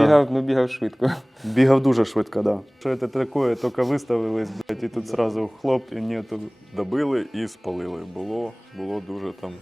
да. бігав, ну бігав швидко. Бігав дуже швидко, да. Що це таке, тільки виставились, блядь, і тут зразу хлоп і нету. Добили і спалили. Було, було дуже там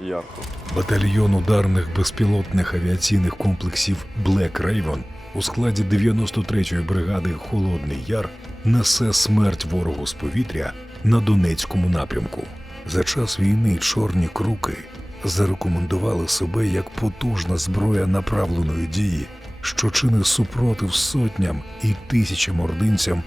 ярко. Батальйон ударних безпілотних авіаційних комплексів Black Raven у складі 93-ї бригади Холодний Яр несе смерть ворогу з повітря на Донецькому напрямку. За час війни чорні круки зарекомендували себе як потужна зброя направленої дії, що чинить супротив сотням і тисячам ординцям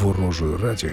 ворожої раді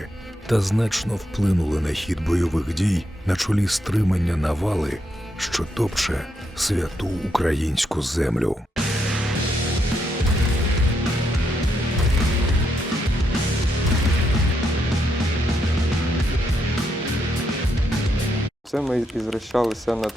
та значно вплинули на хід бойових дій на чолі стримання навали, що топче святу українську землю. Це ми і над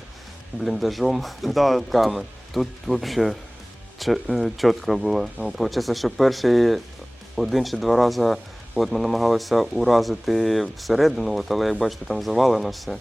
бліндажом Да, руками. Тут взагалі чітко було. Ну, Получається, що перші один чи два рази от, ми намагалися уразити всередину, от, але як бачите, там завалено все.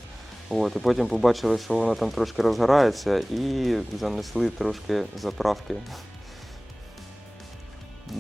От, і потім побачили, що воно там трошки розгорається, і занесли трошки заправки.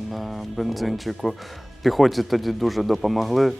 На бензинчику. Піхоті тоді дуже допомогли.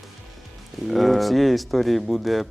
І Е, у цієї історії буде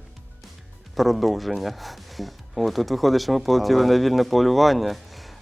продовження. От, тут виходить, що ми полетіли Але- на вільне полювання,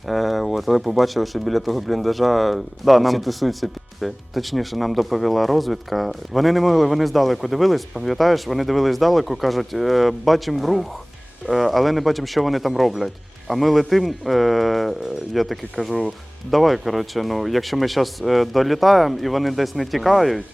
е, от, але побачили, що біля того бліндажа Да, всі нам- тусуються пі***и. Точніше, нам доповіла розвідка. Вони не могли, вони здалеку дивились, пам'ятаєш, вони дивились здалеку, кажуть, е, бачимо рух, е, але не бачимо, що вони там роблять. А ми летим, е, я таки кажу, давай, коротше, ну, якщо ми зараз долітаємо і вони десь не тікають,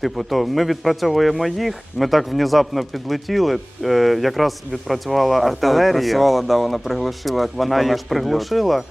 типу, то ми відпрацьовуємо їх. Ми так внезапно підлетіли. е, якраз відпрацювала артилерія. Працювала, да, вона приглушила. Вона типа, їх приглушила.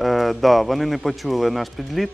Е, да, вони не почули наш підліт,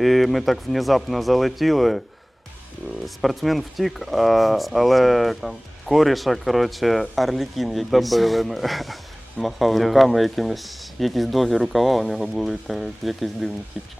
і ми так внезапно залетіли. Е, Спортсмен втік, а, але Там коріша, коротше, Арлікін якийсь добили ми. махав Я- руками, якимись, якісь довгі рукава у нього були, там якийсь дивний тіпчик.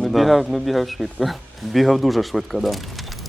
Ну, Да. бігав, ну, бігав швидко. Бігав дуже швидко, так. Да.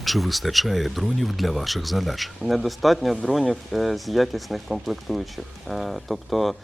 Чи вистачає дронів для ваших задач? Недостатньо дронів е, з якісних комплектуючих. Е, Тобто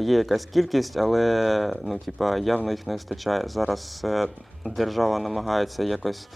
є якась кількість, але ну, типа, явно їх не вистачає. Зараз е, держава намагається якось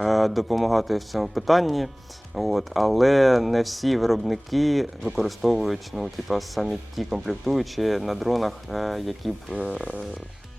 е, допомагати в цьому питанні. От, але не всі виробники використовують ну, типа, самі ті комплектуючі на дронах, е, які б е,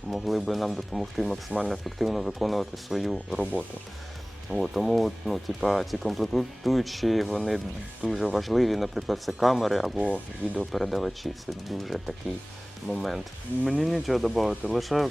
могли би нам допомогти максимально ефективно виконувати свою роботу. От, тому ну, типа, ці комплектуючі вони дуже важливі. Наприклад, це камери або відеопередавачі. Це дуже такий момент. Мені нічого додати, лише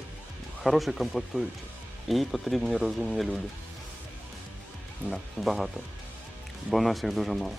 хороший комплектуючий. І потрібні розумні люди. Да. Багато. Бо у нас їх дуже мало.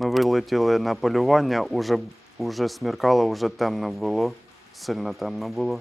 Ми вилетіли на полювання, уже, уже сміркало, уже темно було, сильно темно було.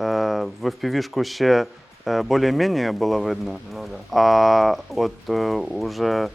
Е, в FPV-шку ще е, більш-менш видно. Ну, да. А от е, уже е,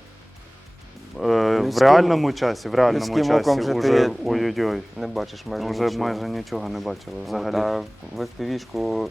в Людським- реальному часі, в реальному людським часі, оком вже уже ти ой-ой-ой, Не бачиш майже вже нічого. майже нічого не бачили От, взагалі. а в FPV-шку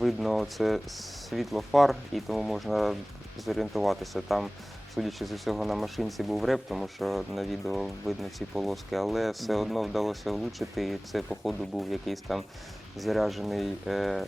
видно це світло фар, і тому можна зорієнтуватися. Там, судячи з усього, на машинці був реп, тому що на відео видно ці полоски, але все одно вдалося влучити, і це, походу, був якийсь там заряджений, е,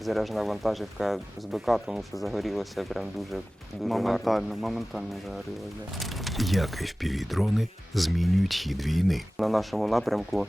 заряджена вантажівка з БК, тому що загорілося прям дуже, дуже гарно. моментально, моментально загоріло. Як FPV-дрони змінюють хід війни? На нашому напрямку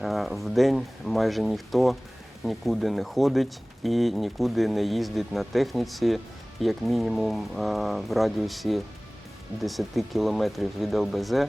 е, вдень майже ніхто нікуди не ходить і нікуди не їздить на техніці, як мінімум е, в радіусі 10 кілометрів від ЛБЗ. е,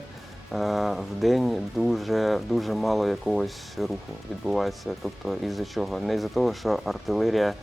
В день дуже, дуже мало якогось руху відбувається. Тобто із-за чого? Не із-за того, що артилерія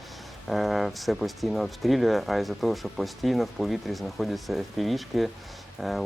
е, все постійно обстрілює, а із-за того, що постійно в повітрі знаходяться FPV-шки,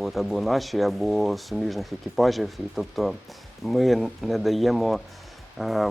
от, або наші, або суміжних екіпажів. І тобто ми не даємо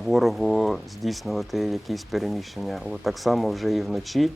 ворогу здійснювати якісь переміщення. От, так само вже і вночі.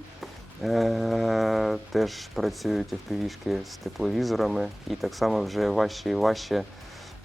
Е, теж працюють FPV-шки з тепловізорами, і так само вже важче і важче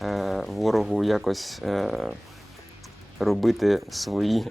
е, ворогу якось е, робити свої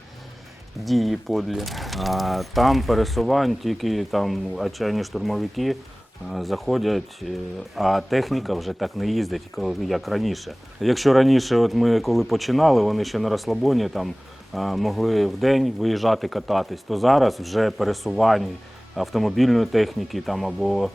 дії подлі. А там пересувань тільки там отчайні штурмовики е, заходять, е, а техніка вже так не їздить, як раніше. Якщо раніше, от ми коли починали, вони ще на розслабоні там могли в день виїжджати кататись, то зараз вже пересувань автомобільної техніки там або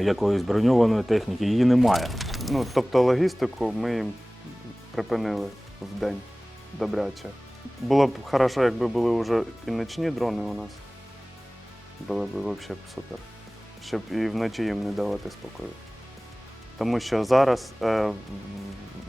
якоїсь броньованої техніки її немає. Ну, тобто логістику ми їм припинили в день добряче. Було б хорошо, якби були вже і ночні дрони у нас. Було б взагалі супер. Щоб і вночі їм не давати спокою. Тому що зараз е, в-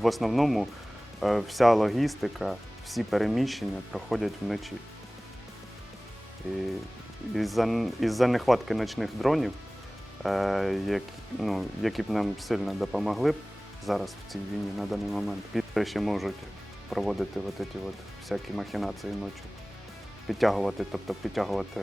в основному е, вся логістика, всі переміщення проходять вночі. І із-за, із-за нехватки ночних дронів, е, які, ну, які б нам сильно допомогли б зараз в цій війні на даний момент, підри можуть проводити от ці от всякі махінації ночі. Підтягувати, тобто підтягувати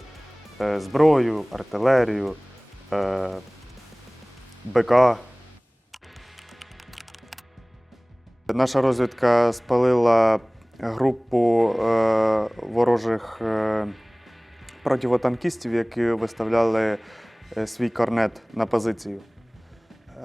е, зброю, артилерію, е, БК. Наша розвідка спалила групу е, ворожих е, противотанкістів, які виставляли е, свій корнет на позицію.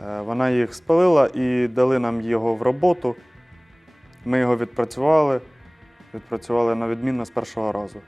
Е, Вона їх спалила і дали нам його в роботу. Ми його відпрацювали, відпрацювали на відмінно з першого разу.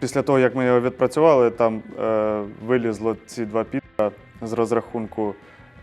Після того, як ми його відпрацювали, там е, вилізло ці два піда з розрахунку,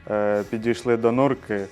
е, підійшли до норки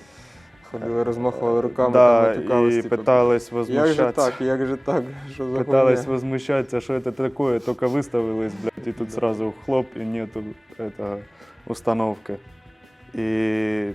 Ходили, розмахували руками, да, там матюкались, і типу, питались Як же возмущатися. так, як же так? Що за Пытались хуйня? возмущаться, что это такое, только выставилось, блядь, и тут сразу хлоп, и нету этого установки. І е,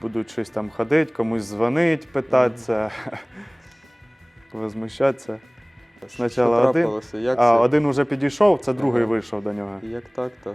будуть щось там ходити, комусь дзвонить, питатися, возмущатися. Що Спочатку один, трапилося? Як а це? один уже підійшов, це другий Ага. вийшов до нього. Як так то?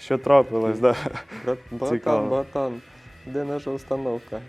Що трапилось, да? Брат, братан, Цікаво. братан, де наша установка?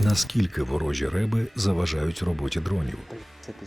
Наскільки ворожі реби заважають роботі дронів? Це ти.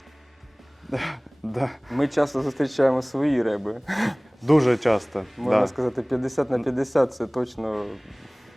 да. Ми часто зустрічаємо свої реби. Дуже часто. Можна да. сказати, 50 на 50 це точно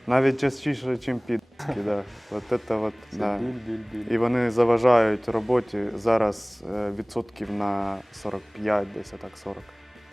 Навіть частіше, ніж підки. Да. От це от, це да. біль, біль, біль. І вони заважають роботі зараз е, відсотків на 45, десь так 40.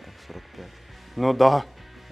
Так, 45. Ну так, да.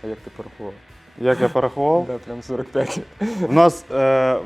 А як ти порахував? Як я порахував. Да, прям 45. У нас, е,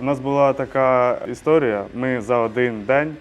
в нас була така історія. Ми за один день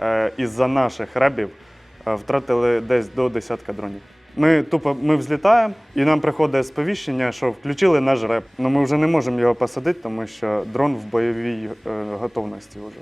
е, із-за наших ребів е, втратили десь до десятка дронів. Ми тупо ми взлітаємо, і нам приходить сповіщення, що включили наш реп. Ну ми вже не можемо його посадити, тому що дрон в бойовій е, готовності вже.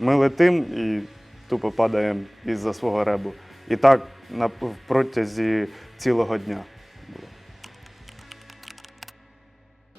Ми летимо і тупо падаємо із-за свого ребу. І так на протязі цілого дня.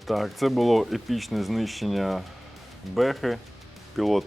Так, це було епічне знищення бехи. Пілот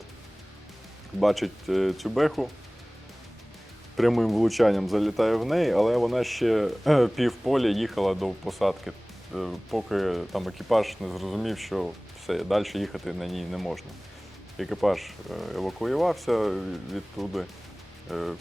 бачить е, цю беху. Прямим влучанням залітає в неї, але вона ще е, пів поля їхала до посадки, е, поки там екіпаж не зрозумів, що все, далі їхати на ній не можна. Екіпаж евакуювався відтуди,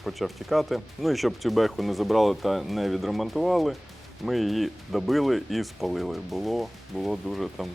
почав тікати. Ну і щоб цю беху не забрали та не відремонтували, ми її добили і спалили. Було, було дуже там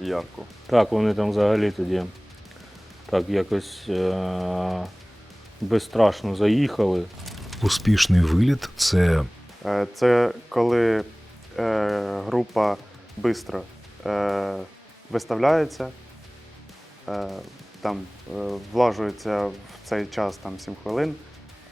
ярко. Так, вони там взагалі тоді так якось е- безстрашно заїхали. Успішний виліт це Е, Це коли е, група швидко е, виставляється, е, там е, влажується в цей час там, 7 хвилин,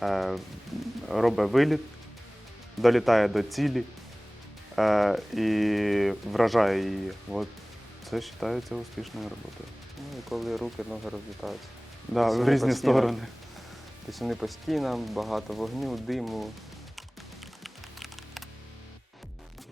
е, робить виліт, долітає до цілі е, і вражає її. От це вважається успішною роботою. Ну і коли руки, ноги розлітаються. Да, в різні постійно. сторони. Пісюни по стінам, багато вогню, диму.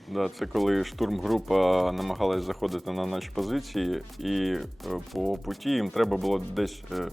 Да, це коли штурмгрупа намагалась заходити на наші позиції, і е, по путі їм треба було десь е,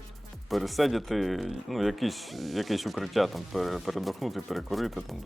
пересидіти, ну, якісь, якесь укриття там передохнути, перекурити, там,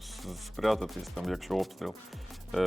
спрятатись, там, якщо обстріл. Е,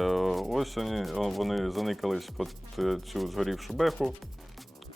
Ось вони, вони заникались під е, цю згорівшу беху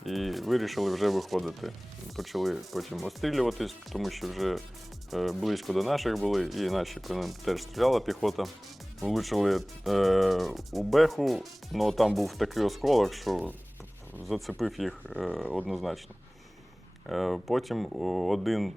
і вирішили вже виходити. Почали потім обстрілюватись, тому що вже е, близько до наших були, і наші по ним теж стріляла піхота. Влучили е, у беху, але там був такий осколок, що зацепив їх е, однозначно. Е, потім один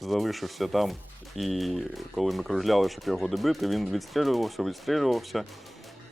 залишився там, і коли ми кружляли, щоб його добити, він відстрілювався, відстрілювався.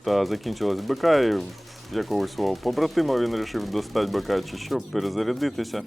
Та закінчилась БК, і якогось свого побратима він вирішив достати БК чи що, перезарядитися.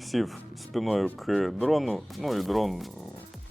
сів спиною к дрону, ну і дрон е,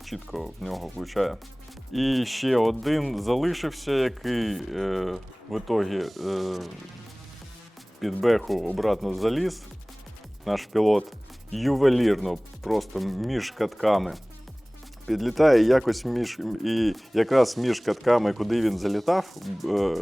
чітко в нього влучає. І ще один залишився, який е, в ітогі е, під беху обратно заліз. Наш пілот ювелірно, просто між катками. Підлітає якось між і якраз між катками, куди він залітав, е,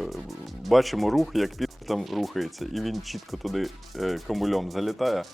бачимо рух, як під там рухається, і він чітко туди е, камульом залітає.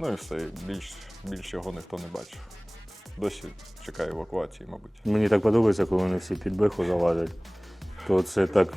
Ну і все, більш, більш його ніхто не бачив. Досі чекає евакуації, мабуть. Мені так подобається, коли вони всі під беху залазять. То це так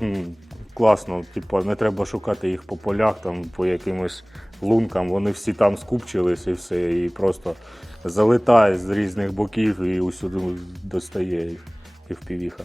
класно. Типу, не треба шукати їх по полях, там, по якимось лункам. Вони всі там скупчились і все. І просто залетає з різних боків і усюди достає їх і впівіха.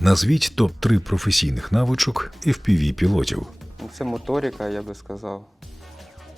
Назвіть топ-3 професійних навичок fpv пілотів Ну, Це моторика, я би сказав.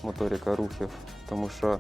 Моторика рухів. Тому що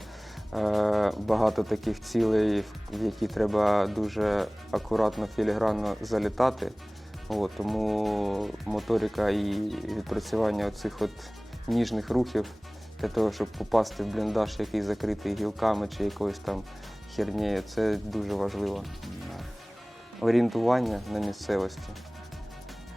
е, багато таких цілей, в які треба дуже акуратно, філігранно залітати. От, тому моторика і відпрацювання цих от ніжних рухів для того, щоб попасти в бліндаж, який закритий гілками чи якоюсь там хернею, це дуже важливо. Орієнтування на місцевості.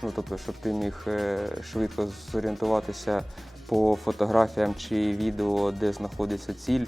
Ну, тобто, щоб ти міг е, швидко зорієнтуватися по фотографіям чи відео, де знаходиться ціль,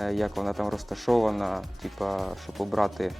е, як вона там розташована, типа, щоб обрати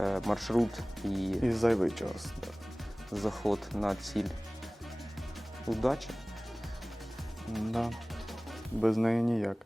е, маршрут і І зайвий час. Да. Заход на ціль. Удачі! Да. Без неї ніяк.